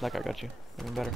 That guy got you. Even better.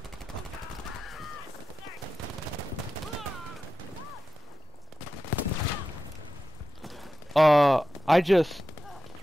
Uh, I just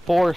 forced